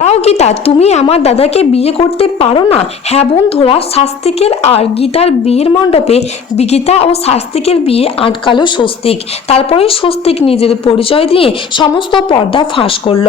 তাও গীতা, তুমি আমার দাদাকে বিয়ে করতে পারো না। হ্যাঁ বন্ধুরা শাস্তিকের আর গীতার বিয়ের মণ্ডপে গীতা ও শাস্তিকের বিয়ে আটকালো স্বস্তিক। তারপরে স্বস্তিক নিজের পরিচয় দিয়ে সমস্ত পর্দা ফাঁস করল।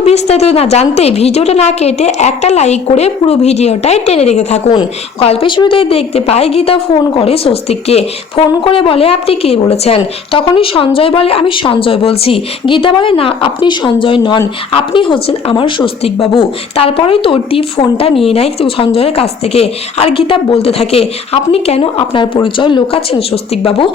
বিস্তারিত না জানতে ভিডিওটা না কেটে একটা লাইক করে পুরো ভিডিওটাই টেনে রেখে থাকুন। গল্পের শুরুতে দেখতে পাই গীতা ফোন করে স্বস্তিককে। ফোন করে বলে, আপনি কে? বলেছেন। তখনই সঞ্জয় বলে, আমি সঞ্জয় বলছি। গীতা বলে, না, আপনি সঞ্জয় নন। আপনি হচ্ছেন আমার স্বস্তিক বাবু তারপরেই তো টিপ ফোনটা নিয়ে নেয় সঞ্জয়ের কাছ থেকে। আর গীতা বলতে থাকে, আপনি কেন আপনার পরিচয় লোকাচ্ছেন স্বস্তিক বাবু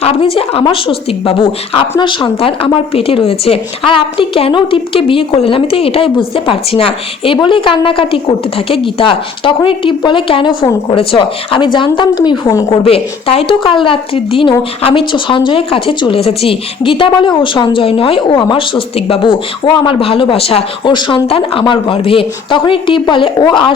আপনি যে আমার স্বস্তিক বাবু আপনার সন্তান আমার পেটে রয়েছে। আর আপনি কেন টিপকে বিয়ে করলেন? আমি তো এটাই বুঝতে পারছি না। এই বলেই কান্নাকাটি করতে থাকে গীতা। তখনই টিপ বলে, কেন ফোন করেছ? আমি জানতাম তুমি ফোন করবে। তাই তো কাল রাত্রির দিনও আমি সঞ্জয়ের কাছে চলে এসেছি। গীতা বলে, ও সঞ্জয় নয়, ও আমার স্বস্তিক বাবু ও আমার ভালোবাসা। ওর সন্তান আমার গর্ভে। তখনই টিপ বলে, ও আর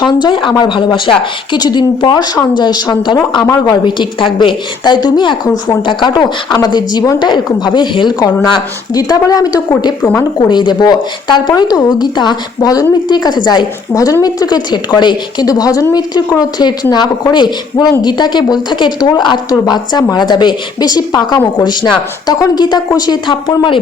সঞ্জয় আমার ভালোবাসা। কিছুদিন পর সঞ্জয়ের সন্তানও আমার গর্ভে ঠিক থাকবে। তাই তুমি এখন ফোনটা কাটো। আমাদের জীবনটা এরকমভাবে হেল করো না। গীতা বলে, আমি তো কোর্টে প্রমাণ করেই দেব। তারপরেই তো গীতা ভজন মিত্রের কাছে যায়। ভজন মিত্রকে থ্রেট করে। কিন্তু ভজন মিত্রের কোনো থ্রেট না করে, বরং গীতাকে বলতে থাকে, তোর আর তোর বাচ্চা মারা যাবে। বেশি পাকামো করিস না। তখন গীতা কষিয়ে থাপ্পড় মারে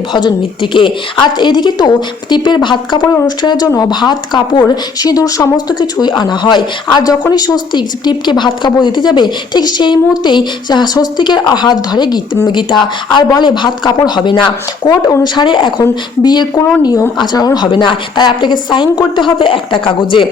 ভজন মিত্রকে। আর এদিকে তো টিপের ভাত কাপড়ের অনুষ্ঠানের জন্য ভাত, কাপড়, সিঁদুর সমস্ত কিছুই আনা হয়। আর যখনই স্বস্তিক টিপকে ভাত কাপড় দিতে যাবে, ঠিক সেই মুহূর্তেই স্বস্তিকের হাত ধরে গীতা। আর বলে, ভাত কাপড় হবে না। কোর্ট অনুসারে এখন বিয়ের কোনো নিয়ম আচরণ হবে না। তাই আপনাকে সাইন করতে হবে একটা কাগজে।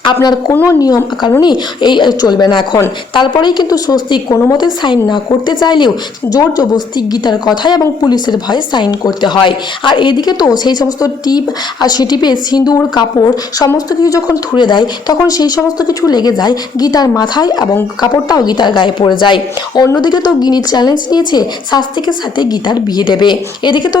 আপনার কোনো নিয়ম কারণেই এই চলবে না এখন। তারপরেই কিন্তু স্বস্তিক কোনো মতে সাইন না করতে চাইলেও জোর জবস্তি গীতার কথায় এবং পুলিশের ভয়ে সাইন করতে হয়। আর এদিকে তো সেই সমস্ত টিপ আর সে টিপে সিঁদুর, কাপড় সমস্ত কিছু যখন থুড়ে দেয়, তখন সেই সমস্ত কিছু লেগে যায় গীতার মাথায় এবং কাপড়টাও গীতার গায়ে পড়ে যায়। অন্যদিকে তো গিনি চ্যালেঞ্জ নিয়েছে শাস্তিকের সাথে গীতার বিয়ে দেবে। এদিকে তো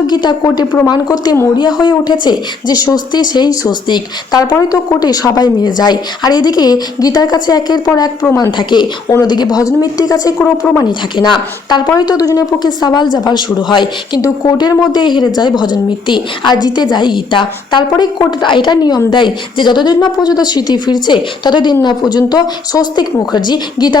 গীতা কোর্টে প্রমাণ করতে মরিয়া হয়ে উঠেছে যে স্বস্তি সেই স্বস্তিক। তারপরে তো কোর্টে সবাই মিলে যায়। আর এদিকে গীতার কাছে একের পর এক প্রমাণ থাকে। অন্যদিকে ভজন মিত্রের কাছে কোনো প্রমাণই থাকে না। তারপরে তো দুজনের পক্ষে সাবাল জাবাল শুরু হয়। কিন্তু কোর্টের মধ্যে হেরে যায় ভজন মিত্তি আর জিতে যায় গীতা। তারপরে কোর্ট এটা নিয়ম দেয় যে যতদিন না পর্যন্ত স্মৃতি ফিরছে, ততদিন না পর্যন্ত স্বস্তিক মুখার্জি গীতা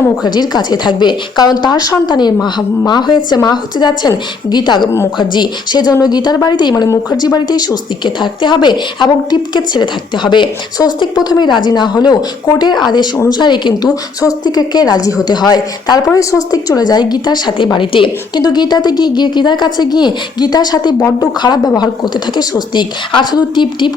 মুখার্জির কাছে থাকবে। কারণ তার সন্তানের মা মা হয়েছে, মা হতে যাচ্ছেন গীতা মুখার্জি। সেজন্য গীতার বাড়িতেই মানে মুখার্জি বাড়িতেই স্বস্তিককে থাকতে হবে এবং টিপকে ছেড়ে থাকতে হবে। স্বস্তিক প্রথমে রাজি না হলেও কোর্টের আদেশ অনুসারে কিন্তু স্বস্তিককে রাজি হতে হয়। তারপরে স্বস্তিক চলে যায় গীতার সাথে বাড়িতে। কিন্তু গীতাতে গিয়ে গীতার কাছে গিয়ে গীতার সাথে বড্ড খারাপ ব্যবহার করতে থাকে স্বস্তিক আর শুধু টিপ টিপ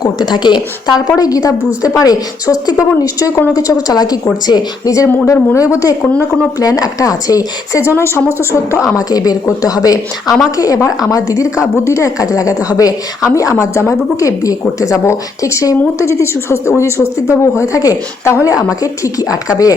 করতে থাকে। তারপরে গীতা বুঝতে পারে স্বস্তিকবাবু নিশ্চয়ই কোনো কিছু চালাকি করছে। নিজের মনের মনের মধ্যে কোনো না কোনো প্ল্যান একটা আছেই সেজন্যই সমস্ত সত্য আমাকে বের করতে হবে। আমাকে এবার আমার দিদির কা বুদ্ধিটা কাজে লাগাতে হবে। আমি আমার জামাইবাবুকে বিয়ে করতে যাব। ঠিক সেই মুহূর্তে যদি স্বস্তি স্বস্তিকবাবু হয়ে থাকে তাহলে আমাকে ঠিকই আটকাবে।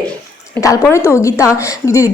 তারপরে তো গীতা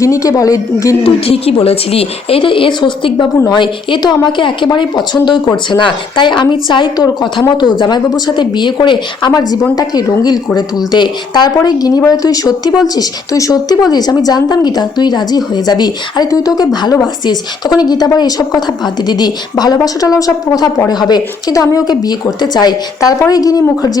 গিনিকে বলে গিনি তুই ঠিকই বলেছিলি। এইটা এ স্বস্তিকবাবু নয়। এ তো আমাকে একেবারেই পছন্দই করছে না। তাই আমি চাই তোর কথা মতো জামাইবাবুর সাথে বিয়ে করে আমার জীবনটাকে রঙিল করে তুলতে। তারপরে গিনি বলে, তুই সত্যি বলছিস? তুই সত্যি বলছিস? আমি জানতাম গীতা, তুই রাজি হয়ে যাবি। আরে তুই তো ওকে ভালোবাসছিস তখনই গীতা বলে, এসব কথা বাদ দি দিদি। ভালোবাসাটা সব কথা পরে হবে। কিন্তু আমি ওকে বিয়ে করতে চাই। তারপরেই গিনি মুখার্জি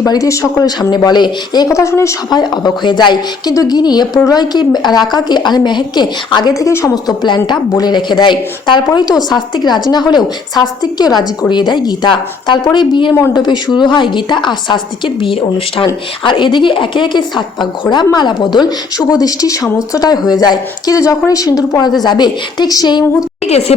বাড়িতে সকলের সামনে বলে এই কথা শুনে সবাই অবাক হয়ে যায়। কিন্তু গিনি প্রলয়কে রাকাকে আর মেহেককে আগে থেকেই সমস্ত প্ল্যানটা বলে রেখে দেয়। তারপরেই তো শাস্তিক রাজি না হলেও শাস্তিককেও রাজি করিয়ে দেয় গীতা। তারপরে বিয়ের মণ্ডপে শুরু হয় গীতা আর শাস্তিকের বিয়ের অনুষ্ঠান। আর এদিকে একে একে সাত পাক ঘোড়া, মালা বদল শুভদৃষ্টি সমস্তটাই হয়ে যায়। কিন্তু যখনই সিঁদুর পড়াতে যাবে, ঠিক সেই মুহূর্তে সে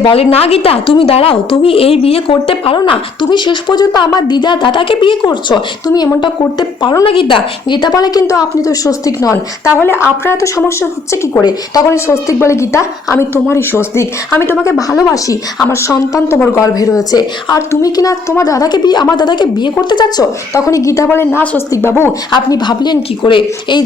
বলে, না গীতা, তুমি দাঁড়াও, তুমি এই বিয়ে করতে পারো না। তুমি শেষ পর্যন্ত আমার দিদা দাদাকে বিয়ে করছ। তুমি এমনটা করতে পারো না গীতা। গীতা বলে, কিন্তু আপনি তো স্বস্তিক নন। তাহলে আপনার এত সমস্যা হচ্ছে কি করে? তখনই স্বস্তিক বলে, গীতা, আমি তোমারই স্বস্তিক। আমি তোমাকে ভালোবাসি। আমার সন্তান তোমার গর্ভে রয়েছে। আর তুমি কি না তোমার দাদাকে বিয়ে, আমার দাদাকে বিয়ে করতে চাচ্ছ? তখনই গীতা বলে, না স্বস্তিক বাবু, আপনি ভাবলেন কি করে? এই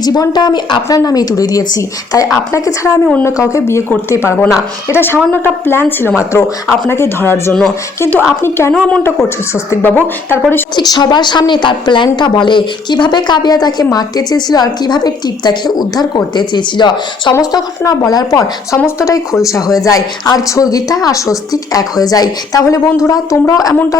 জীবনটা আমি আপনার নামেই তুলে দিয়েছি। তাই আপনাকে ছাড়া আমি অন্য কাউকে বিয়ে করতে পারব না। এটা সামান্য একটা প্ল্যান প্ল্যান ছিল মাত্র আপনাকে ধরার জন্য। কিন্তু আপনি কেন এমনটা করছেন স্বস্তিক বাবু তারপরে ঠিক সবার সামনে তার প্ল্যানটা বলে কীভাবে কাবিয়া তাকে মারতে চেয়েছিল আর কীভাবে টিপ তাকে উদ্ধার করতে চেয়েছিল। সমস্ত ঘটনা বলার পর সমস্তটাই খোলসা হয়ে যায় আর গীতা আর স্বস্তিক এক হয়ে যায়। তাহলে বন্ধুরা, তোমরাও এমনটা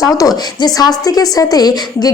চাও তো যে শাস্তিকের সাথে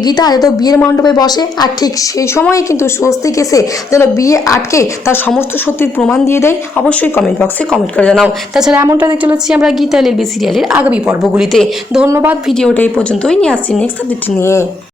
গীতা যেন বিয়ের মণ্ডপে বসে আর ঠিক সেই সময়ে কিন্তু স্বস্তিক এসে যেন বিয়ে আটকে তার সমস্ত সত্যির প্রমাণ দিয়ে দেয়, অবশ্যই কমেন্ট বক্সে কমেন্ট করে জানাও। তাছাড়া এমনটা দেখতে আমরা গীতা এলএলবি সিরিয়ালের আগামী পর্বগুলিতে। ধন্যবাদ, ভিডিওটা এই পর্যন্তই। নিয়ে আসছি নেক্সট আপডেট নিয়ে।